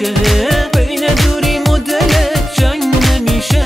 میشه بین دوری مدل جنگ نمیشه.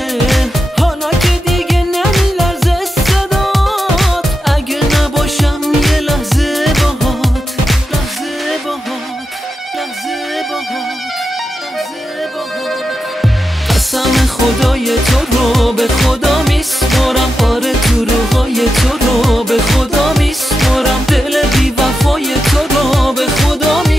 حالا که دیگه نمیلرزه صدات اگه نباشم یه لحظه باهات لحظه باهات لحظه باهات لحظه باهات. قسم خدای تو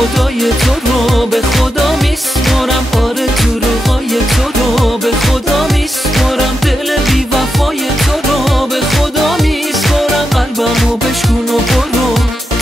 خدای تو رو به خدا میسپرم آره دروغای تو رو به خدا میسپرم دل بی وفای تو رو به خدا میسپرم قلبمو بشکن و برو.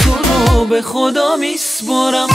تو رو به خدا میسپرم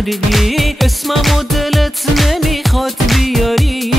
نداری اسمم و دلت نمی‌خواد بیاری.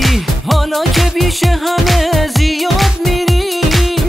حالا که بیش همه زیاد میری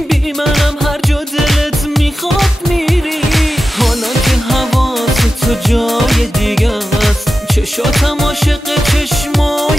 بی منم هر جا دلت می‌خواد میری. حالا که حواس تو جای دیگه است چشاتم عاشق چشمای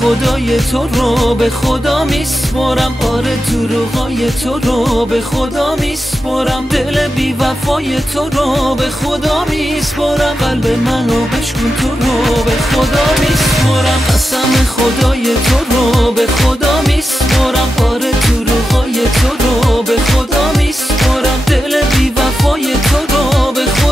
خدای تو رو به خدا میسپرم آره دروغای تو رو به خدا میسپرم دل بی وفای تو رو به خدا میسپرم قلب منو بشکن تو رو به خدا میسپرم قسم خدای تو رو به خدا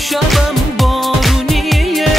شبم بارونیه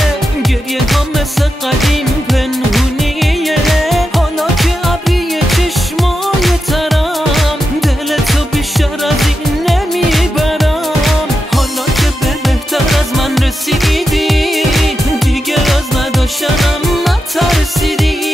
گریه ها مثل قدیم پنهونیه. حالا که ابری چشمای ترم دل تو بیشتر از این نمی‌برم. حالا که به بهتر از من رسیدی دیگه از نداشتنم نترسیدی.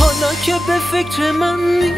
حالا که به فکر من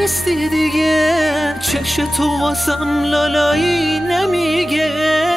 نیستی دیگه. چش تو واسم لالایی نمیگه.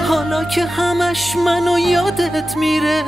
حالا که همش منو یادت میره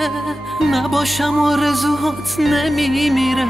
نباشم آرزوهات نمیمیره.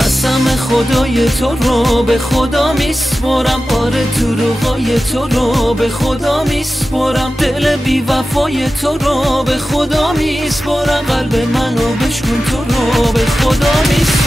قسم خدای تو رو به خدا میسپرم. آره دروغای تو رو به خدا میسپرم. دل بی وفای تو رو به خدا میسپرم. قلب منو بشکن تو رو به خدا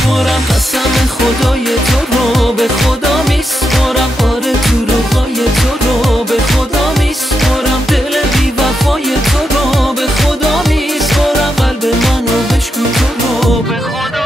میسپرم قسم خدای تو رو به خدا میسپرم آره تو روهای تو رو به خدا میسپرم دل بی وفای تو رو به خدا میسپرم قلب منو بشکو تو رو به خدا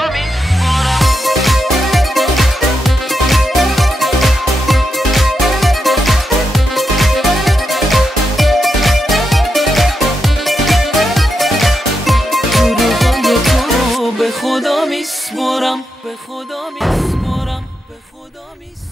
خدا میسپرم به خدا میسپرم به خدا میسپرم